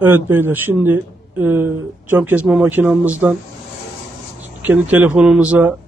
Evet beyler şimdi e, cam kesme makinamızdan kendi telefonumuza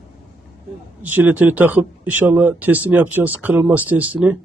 jiletini takıp inşallah testini yapacağız. Kırılmaz testini.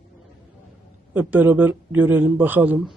Hep beraber görelim bakalım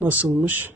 nasılmış.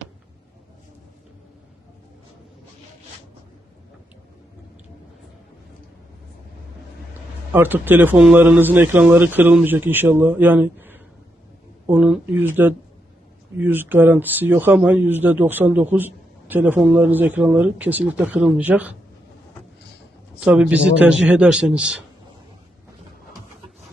Artık telefonlarınızın ekranları kırılmayacak inşallah. Yani onun yüzde 100 garantisi yok ama yüzde 99 telefonlarınız ekranları kesinlikle kırılmayacak. Tabi bizi tercih ederseniz.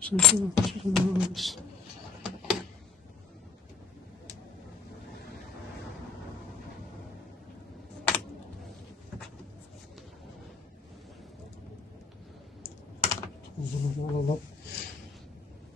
Sen şunu-. Bunu alalım.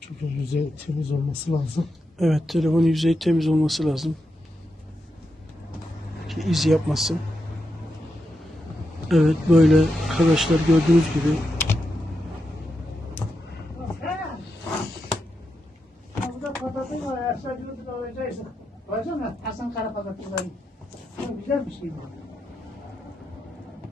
Çünkü yüzey temiz olması lazım. Evet telefonun yüzeyi temiz olması lazım. Ki iz yapmasın. Evet böyle arkadaşlar gördüğünüz gibi Hasan Kara patatesleri. Bu güzel bir şey bu.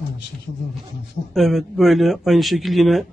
Aynı şekilde bir tarafı. evet böyle aynı şekil yine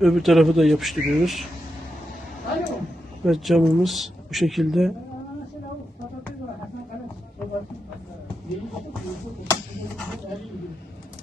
öbür tarafı da yapıştırıyoruz. Ve camımız bu şekilde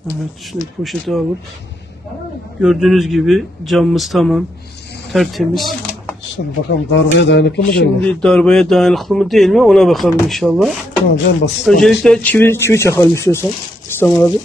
evet şuradaki poşeti alıp gördüğünüz gibi camımız tamam tertemiz. Şimdi bakalım darbeye dayanıklı mı değil mi? Şimdi darbeye dayanıklı mı değil mi ona bakalım inşallah. Tamam en basit. Öncelikle çivi çivi çakalım istiyorsan İslam abi.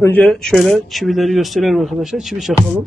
Önce şöyle çivileri gösterelim arkadaşlar. Çivi çakalım.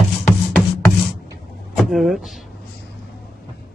Evet.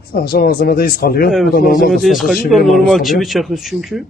Sadece malzemede iz kalıyor. Evet malzemede iz kalıyor. da Normal çivi çakıyoruz çünkü.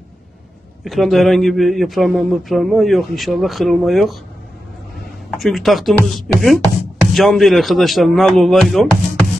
Ekranda herhangi bir yıpranma mıpranma yok inşallah. Kırılma yok. Çünkü taktığımız ürün cam değil arkadaşlar. Nalo laylon.